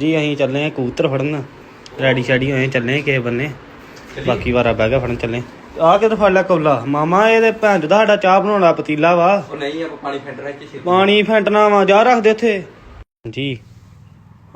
ਜੀ ਅਸੀਂ ਚੱਲੇ ਆ ਕਬੂਤਰ ਫੜਨ। ਰੈਡੀ ਸ਼ੈਡੀ ਹੋਏ ਚੱਲੇ ਆ ਕਿਸੇ ਬੰਨੇ। ਬਾਕੀ ਵਾਰਾ ਬਹਿ ਗਿਆ ਫੜਨ ਚੱਲੇ ਆ ਕੇ ਤਾਂ ਫੜ ਲਿਆ ਕੌਲਾ? ਮਾਮਾ ਇਹਦੇ ਭੈਣ ਦਾ ਸਾਡਾ ਚਾਹ ਬਣਾਉਣ ਪਤੀਲਾ ਵਾ। ਉਹ ਨਹੀਂ ਆਪਾਂ ਪਾਣੀ ਫੈਂਟਣਾ ਪਾਣੀ ਵਾ ਜਾ ਰੱਖ ਦੇ ਉੱਥੇ। ਜੀ।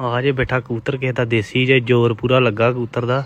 ਆ ਜੇ ਬੈਠਾ ਕਬੂਤਰ ਕਿਸੇ ਦਾ ਦੇਸੀ ਜੇ ਜ਼ੋਰ ਪੂਰਾ ਲੱਗਾ ਕਬੂਤਰ ਦਾ।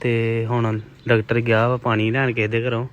ਤੇ ਹੁਣ ਡਾਕਟਰ ਗਿਆ ਵਾ ਪਾਣੀ ਲੈਣ ਕਿਸੇ ਦੇ ਘਰੋਂ।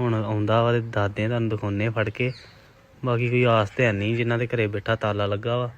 ਹੁਣ ਆਉਂਦਾ ਵਾ ਤੇ ਦਾਦੇ ਤੁਹਾਨੂੰ ਦਿਖਾਉਨੇ ਫੜ ਕੇ। ਬਾਕੀ ਕੋਈ ਆਸ ਤੇ ਹੈ ਨਹੀਂ ਜਿਨ੍ਹਾਂ ਦੇ ਘਰੇ ਬੈਠਾ ਤਾਲਾ ਲੱਗਾ ਵਾ।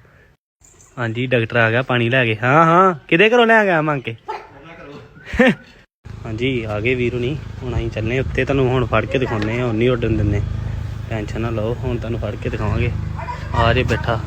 ਹਾਂਜੀ, ਡਾਕਟਰ ਆ ਗਿਆ, ਪਾਣੀ ਲੈ ਕੇ। ਹਾਂ ਹਾਂ ਕਿਹਦੇ ਘਰੋਂ ਲੈ ਗਿਆ ਮੰਗ ਕੇ? ਹਾਂਜੀ, ਆ ਗਏ ਵੀਰੂ ਨਹੀਂ ਹੁਣ ਅਸੀਂ ਚੱਲੇ ਉੱਤੇ, ਤੁਹਾਨੂੰ ਹੁਣ ਫੜ ਕੇ ਦਿਖਾਉਨੇ ਆ ਹੁਣ ਉੱਡਣ ਦਿੰਦੇ। ਟੈਨਸ਼ਨ ਨਾ ਲਓ, ਹੁਣ ਤੁਹਾਨੂੰ ਫੜ ਕੇ ਦਿਖਾਵਾਂਗੇ। ਆ ਜੇ ਬੈਠਾ।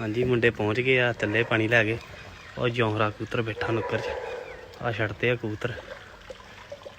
ਹਾਂਜੀ, ਮੁੰਡੇ ਪਹੁੰਚ ਗਏ ਆ, ਥੱਲੇ ਪਾਣੀ ਲੈ ਗਏ ਉਹ ਜੌਹਰਾ ਕਬੂਤਰ ਬੈਠਾ ਨੁੱਕਰ 'ਚ। ਆ ਛੱਡਤੇ ਆ ਕਬੂਤਰ।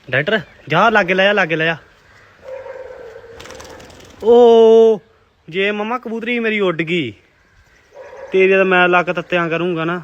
ਡਾਕਟਰ, ਜਾ, ਲਾਗੇ ਲੈ ਜਾ ਲਾਗੇ ਲੈ ਜਾ ਓ, ਜੇ ਮਮਾ ਕਬੂਤਰੀ ਮੇਰੀ ਉੱਡ ਗਈ। ਤੇਰੀ ਤਾਂ ਮੈਂ ਲੱਕ ਤੱਤਿਆਂ ਕਰੂੰਗਾ ਨਾ।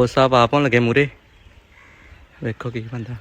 ਉਹ ਸਾਹਿਬ ਆਪ ਹੋਣ ਲੱਗੇ ਮੂਰੇ ਵੇਖੋ ਕੀ ਬੰਦਾ।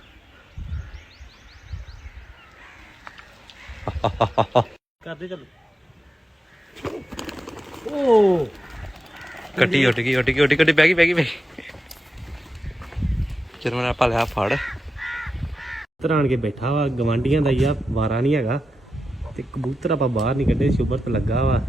ਕਰਦੇ ਚੱਲ। ਓ। ਕੱਟੀ ਉੱਡ ਗਈ ਉੱਡ ਗਈ ਉੱਡ ਗਈ ਉੱਡ ਗਈ, ਬਹਿ ਗਈ ਬਹਿ ਗਈ। ਚਲ ਮੇਰਾ ਭਲਿਆ ਫੜ। ਤਰਾਣ ਕੇ ਬੈਠਾ ਵਾ ਗਵਾਂਡੀਆਂ ਦਾ ਹੀ ਆ ਵਾਰਾ ਨਹੀਂ ਹੈਗਾ। ਤੇ ਕਬੂਤਰ ਆਪਾਂ ਬਾਹਰ ਨਹੀਂ ਕੱਢੇ ਸ਼ੁਭਰਤ ਲੱਗਾ ਵਾ।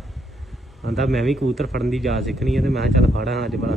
ਆਂਦਾ ਮੈਂ ਵੀ ਕਬੂਤਰ ਫੜਨ ਦੀ ਜਾਚ ਸਿੱਖਣੀ ਆ ਤੇ ਮੈਂ ਕਿਹਾ ਚੱਲ ਫੜਾਂ ਅੱਜ ਭਲਾ।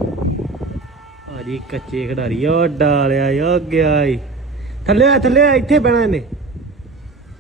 ਆ ਜੀ ਕੱਚੇ ਖਿਡਾਰੀ ਆ ਡਾਲਿਆ ਆ ਗਿਆ ਈ ਥੱਲੇ ਆ ਥੱਲੇ ਆ ਇੱਥੇ ਬਹਿਣਾ ਇਹਨੇ।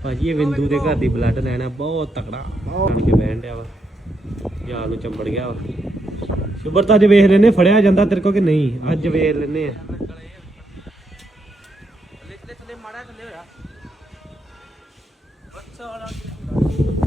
ਭਾਜੀ ਇਹ ਬਿੰਦੂ ਦੇ ਘਰ ਦੀ ਬਲੱਡ ਲੈਣਾ ਬਹੁਤ ਤਕੜਾ। ਬਹੁਤ। ਕੇ ਬਹਿਣ ਡਿਆ ਵਾ। ਜਾਲ ਨੂੰ ਚੰਬੜ ਗਿਆ ਵਾ। ਸ਼ੁਭਰਤ ਅੱਜ ਵੇਖ ਲੈਨੇ ਫੜਿਆ ਜਾਂਦਾ ਤੇਰੇ ਕੋ ਕਿ ਨਹੀਂ? ਅੱਜ ਵੇਖ ਲੈਨੇ ਆ।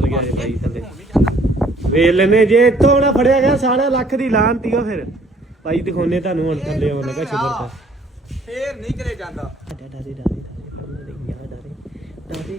ਗਿਆ ਜੀ ਥੱਲੇ। ਵੇਖ ਲੈਨੇ ਜੇ ਇੱਥੋਂ ਨਾ ਫੜਿਆ ਗਿਆ ਸਾਢੇ ਲੱਖ ਦੀ ਲਾਂਤੀ ਉਹ ਫਿਰ। ਭਾਈ ਦਿਖਾਉਨੇ ਤੁਹਾਨੂੰ ਹੁਣ ਥੱਲੇ ਆਉਣ ਲੱਗਾ ਸ਼ੁਗਰ ਤਾਂ। ਫੇਰ ਨਹੀਂ ਕਰੇ ਜਾਂਦਾ। ਡਾਰੇ ਡਾਰੇ ਡਾਰੇ ਡਾਰੇ ਡਾਰੇ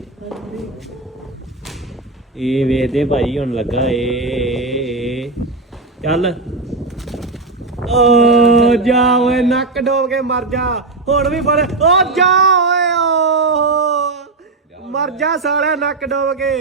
ਇਹ ਵੇਖਦੇ ਭਾਈ ਹੁਣ ਲੱਗਾ ਏ। ਚੱਲ। ਓ ਜਾ ਓਏ ਨੱਕ ਡੋਲ ਕੇ ਮਰ ਜਾ। ਹੁਣ ਵੀ ਫੜ। ਓ ਜਾ ਓਏ ਮਰ ਜਾ ਸਾਲਿਆ ਨੱਕ ਡੋਲ ਕੇ।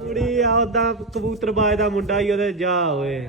ਕੁੜੀ ਆ ਉਦਾਂ ਕਬੂਤਰਬਾਜ਼ ਦਾ ਮੁੰਡਾ ਹੀ ਉਹਦੇ ਜਾ ਓਏ।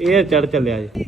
ਇਹ ਚੜ ਚੱਲਿਆ ਜੀ।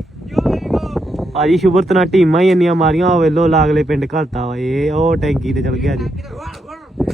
ਆਜੀ ਸ਼ੁਭਰਤ ਨਾਲ ਟੀਮਾਂ ਹੀ ਇੰਨੀਆਂ ਮਾਰੀਆਂ ਉਹ ਵੇਲੋ ਲਾਗਲੇ ਪਿੰਡ ਘਲਤਾ ਵਾ। ਇਹ ਉਹ ਟੈਂਕੀ ਤੇ ਚਲ ਗਿਆ ਜੀ।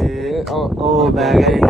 ਇਹ ਉਹ ਬਹਿ ਗਿਆ ਜੀ।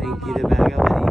ਟੈਂਕੀ ਤੇ ਬਹਿ ਗਿਆ ਭਾਜੀ।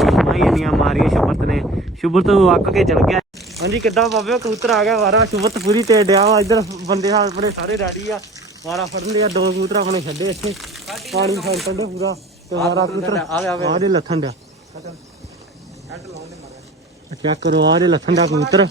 ਟੀਮਾਂ ਹੀ ਇੰਨੀਆਂ ਮਾਰੀਆਂ ਸ਼ੁਭਰਤ ਨੇ ਸ਼ੁਭਰਤ ਵੱਕ ਕੇ ਚਲ ਗਿਆ ਹਾਂਜੀ ਕਿੱਦਾਂ ਬਾਬੇ? ਕਬੂਤਰ ਆ ਗਿਆ ਵਾਰਾ ਸ਼ੁਭਰਤ ਪੂਰੀ ਤੇ ਡਿਆ ਵਾ। ਇੱਧਰ ਬੰਦੇ ਆਪਣੇ ਸਾਰੇ ਰੈਡੀ ਆ। ਵਾਰਾ ਫੜਨ ਦੇ ਆ ਦੋ ਕਬੂਤਰ ਆਪਣੇ ਛੱਡੇ ਇੱਥੇ। ਪਾਣੀ ਫੈਂਟਣ ਦੇ ਪੂਰਾ। ਤੇ ਵਾਰਾ ਕਬੂਤਰ ਆ ਦੇ ਲੱਥਣ ਡਿਆ। ਚੈੱਕ ਕਰੋ ਆ ਦੇ ਲੱਥਣ ਦਾ ਕਬੂਤਰ।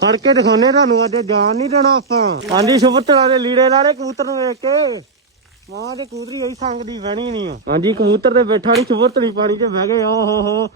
ਫੜ ਕੇ ਦਿਖਾਉਨੇ ਤੁਹਾਨੂੰ ਅੱਜ ਜਾਨ ਨਹੀਂ ਦੇਣਾ ਆਪਾਂ। ਹਾਂਜੀ ਸ਼ੁਭਤਲਾ ਦੇ ਲੀੜੇ ਲਾਰੇ ਕਬੂਤਰ ਨੂੰ ਵੇਖ ਕੇ। ਮਾਂ ਦੇ ਕਬੂਤਰੀ ਐਈ ਸੰਗ ਦੀ ਵਹਿਣੀ ਨਹੀਂ ਹਾਂਜੀ ਕਬੂਤਰ ਤੇ ਬੈਠਾ ਨਹੀਂ ਸ਼ੁਭਤਲੀ ਪਾਣੀ 'ਚ ਬਹਿ ਗਏ। ਓ ਹੋ ਹੋ।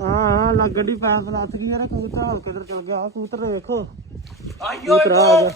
ਹਾਂ ਲੱਗਣ ਦੀ ਪੈਪ ਲੱਥ ਗਈ ਯਾਰ ਕਬੂਤਰ ਹਲ ਕਿਧਰ ਚਲ ਗਿਆ ਆਹ ਕਬੂਤਰ ਦੇ ਵੇਖੋ ਕਬੂਤਰ ਆ ਗਿਆ।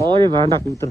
ਓ। ਜੇ ਕਬੂਤਰ।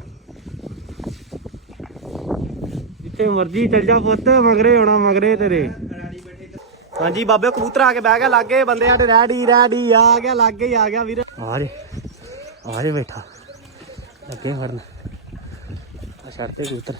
ਜਿੱਥੇ ਮਰਜ਼ੀ ਚੱਲ ਜਾ ਪੁੱਤ ਮਗਰੇ ਆਉਣਾ ਮਗਰੇ ਤੇਰੇ। ਹਾਂਜੀ ਬਾਬੇ ਕਬੂਤਰ ਆ ਕੇ ਬਹਿ ਗਿਆ ਲਾਗੇ ਬੰਦੇ ਸਾਡੇ ਰੈਡੀ ਰੈਡੀ ਆ ਗਿਆ ਲਾਗੇ ਹੀ ਆ ਗਿਆ ਵੀਰ। ਆ ਰੇ ਬੈਠਾ। ਲੱਗੇ ਫੜਨ ਆ ਛੱਡ ਤੇ ਕਬੂਤਰ।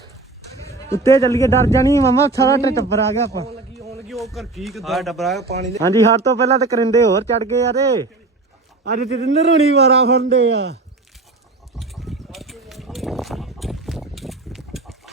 ਉੱਤੇ ਚੱਲੀਏ ਡਰ ਜਾਣੀ ਮਾਮਾ ਸਾਰਾ ਟੱਬਰ ਆ ਗਿਆ ਆਪਾਂ। ਆ ਡਬਰਾ ਪਾਣੀ ਹਾਂਜੀ ਹਰ ਤੋਂ ਪਹਿਲਾਂ ਤੇ ਕਰਿੰਦੇ ਹੋਰ ਚੜ ਗਏ ਯਾਰੇ ਅੱਜ ਜਤਿੰਦਰ ਹੋਣੀ ਵਾਰਾ ਫੜਦੇ ਆ।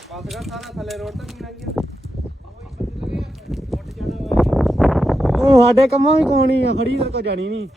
ਸਾਰਾ ਥੱਲੇ ਰੋਡ ਤੱਕ ਨਹੀਂ ਉਹ ਸਾਡੇ ਕੰਮਾਂ ਵੀ ਕੋਣੀ ਆ ਫੜੀ ਤੇਰੇ ਕੋ ਜਾਣੀ ਨਹੀਂ।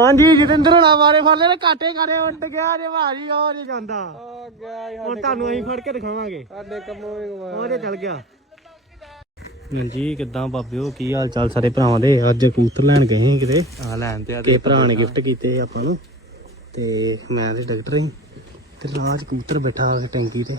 ਹਾਂਜੀ ਜਤਿੰਦਰ ਹੋਣਾ ਮਾਰੇ ਫੜ ਲੈ ਕਾਟੇ ਕਾਟੇ ਉੱਡ ਗਿਆ ਜੇ ਭਾਜੀ ਉਹ ਜੇ ਜਾਂਦਾ। ਆ ਗਿਆ ਹੁਣ ਤੁਹਾਨੂੰ ਅਸੀਂ ਫੜ ਕੇ ਦਿਖਾਵਾਂਗੇ। ਸਾਡੇ ਕੰਮੋਂ ਵੀ ਉਹ ਜੇ ਚੱਲ ਗਿਆ। ਹਾਂਜੀ ਕਿੱਦਾਂ ਬਾਬਿਓ ਕੀ ਹਾਲ ਚਾਲ ਸਾਰੇ ਭਰਾਵਾਂ ਦੇ? ਅੱਜ ਕਬੂਤਰ ਲੈਣ ਗਏ ਸੀ ਕਿਤੇ। ਆ ਲੈਣ ਤੇ ਆ ਤੇ ਭਰਾ ਨੇ ਗਿਫਟ ਕੀਤੇ ਆਪਾਂ ਨੂੰ। ਤੇ ਮੈਂ ਤੇ ਡਾਕਟਰ ਹੀ। ਤੇ ਰਾਜ ਕਬੂਤਰ ਬੈਠਾ ਆ ਟੈਂਕੀ ਤੇ।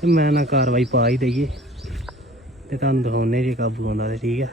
ਤੇ ਮੈਂ ਨਾ ਕਾਰਵਾਈ ਪਾ ਹੀ ਦਈਏ। ਤੇ ਤੁਹਾਨੂੰ ਦਿਖਾਉਨੇ ਜੇ ਕਾਬੂ ਆਉਂਦਾ ਤੇ ਠੀਕ ਆ।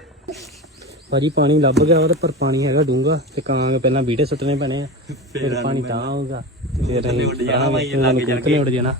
ਭਾਜੀ ਪਾਣੀ ਲੱਭ ਗਿਆ ਤੇ ਪਰ ਪਾਣੀ ਹੈਗਾ ਡੂੰਗਾ ਤੇ ਕਾਂਗ ਪਹਿਲਾਂ ਬੀਟੇ ਸੁੱਟਣੇ ਪੈਣੇ ਆ ਫਿਰ ਪਾਣੀ ਤਾਂ ਆਊਗਾ। ਤੇ ਫਿਰ ਉੱਡ ਜਾਣਾ ਲੱਗ ਜਾਣਗੇ ਉੱਡ ਜਾਣਾ।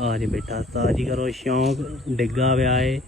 ਆ ਜੀ ਬੇਟਾ ਤਾਜੀ ਕਰੋ ਸ਼ੌਂਕ ਡਿੱਗਾ ਵਿਆ ਏ।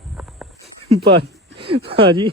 ਭਾਜੀ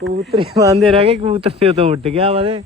ਕਬੂਤਰੇ ਬੰਦੇ ਰਹਿ ਗਏ ਕਬੂਤਰ ਤੇ ਉਤੋਂ ਉੱਡ ਗਿਆ ਵਾ ਤੇ।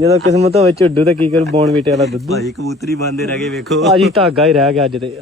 ਜਦੋਂ ਕਿਸਮਤ ਹੋਵੇ ਝੁੱਡੂ ਤੇ ਕੀ ਕਰੂ ਬੌਣ ਬੀਟੇ ਵਾਲਾ ਦੁੱਧ। ਭਾਈ ਕਬੂਤਰੀ ਬੰਦੇ ਰਹਿ ਗਏ ਵੇਖੋ। ਭਾਜੀ ਧਾਗਾ ਹੀ ਰਹਿ ਗਿਆ ਅੱਜ ਤੇ।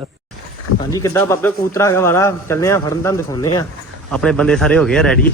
ਹਾਂਜੀ ਕਿੱਦਾਂ ਬਾਬੇ ਹੈਗਾ ਵਾਲਾ। ਚੱਲੇ ਆ ਫੜਨ ਤੁਹਾਨੂੰ ਦਿਖਾਉਨੇ ਆ। ਆਪਣੇ ਬੰਦੇ ਸਾਰੇ ਹੋ ਗਏ ਆ ਰੈਡੀ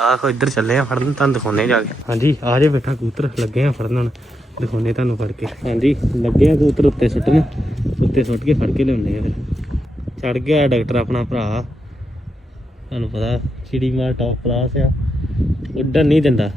ਆਹੋ ਇੱਧਰ ਚੱਲੇ ਆ ਫੜਨ, ਤੁਹਾਨੂੰ ਦਿਖਾਉਨੇ ਜਾ ਕੇ। ਹਾਂਜੀ, ਆ ਜੇ ਬੈਠਾ ਕੂਤਰ ਲੱਗੇ ਆ ਫੜਨ ਹੁਣ। ਦਿਖਾਉਨੇ ਤੁਹਾਨੂੰ ਫੜ ਕੇ। ਹਾਂਜੀ, ਲੱਗੇ ਆ ਕੂਤਰ ਉੱਤੇ ਸੁੱਟਣ। ਉੱਤੇ ਸੁੱਟ ਕੇ ਫੜ ਕੇ ਲਿਆਉਂਦੇ ਆ ਫਿਰ। ਚੜ ਗਿਆ ਡਾਕਟਰ ਆਪਣਾ ਭਰਾ। ਤੁਹਾਨੂੰ ਪਤਾ, ਚਿੜੀ ਮਾਰ ਟੌਪ ਕਲਾਸ ਆ। ਉੱਡਣ ਨਹੀਂ ਦਿੰਦਾ।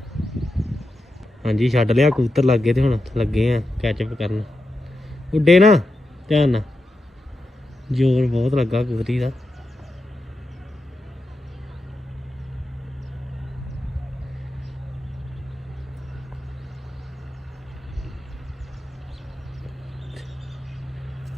ਹਾਂਜੀ, ਛੱਡ ਲਿਆ ਕੂਤਰ ਲੱਗੇ ਤੇ ਹੁਣ ਲੱਗੇ ਆ ਕੈਚਅਪ ਕਰਨ। ਉੱਡੇ ਨਾ, ਧਿਆਨ ਨਾਲ। ਜ਼ੋਰ ਬਹੁਤ ਲੱਗਾ ਕਬੂਤਰੀ ਦਾ।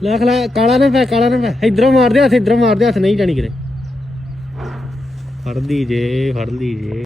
ਲੈ ਖਲਾ ਕਾਲਾ ਨਾ ਪੈ, ਕਾਲਾ ਨਾ ਪੈ। ਇਧਰੋਂ ਮਾਰਦੇ ਹੱਥ, ਇਧਰੋਂ ਮਾਰਦੇ ਹੱਥ, ਨਹੀਂ ਜਾਣੀ ਕਿਤੇ। ਫੜ ਲਈ ਜੇ ਫੜ ਲਈ ਜੇ